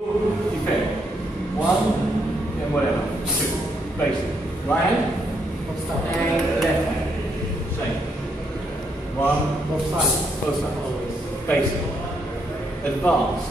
effect. One and whatever. Two. Basic. Right hand. And left hand. Same. One. Both sides. Both sides. Always. Basic. Advanced.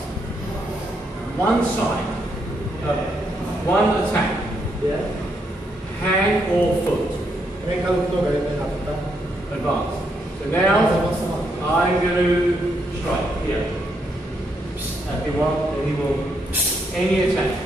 One side. Uh, one attack. Yeah. Hand or foot. Advanced. So now I'm going to uh, he will, he will, any attack.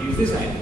Use this hand.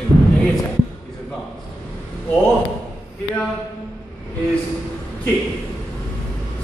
Any attack is advanced. Or here is kick.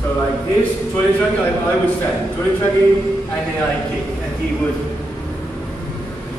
So like this, Joy Draggy, I, I would stand. Joy Draggy, and then I kick, and he would.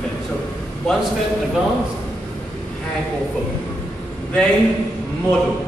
defend. So one step advanced, hand or foot. Then model.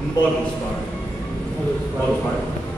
Model sparring.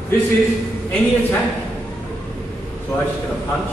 This is any attack. So I'm just going to punch.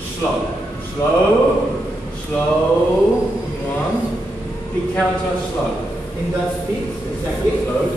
Slow. Slow. Slow. One. He counter slow. In that speed, exactly. Slow.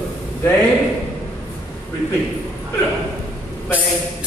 Then repeat. Bang.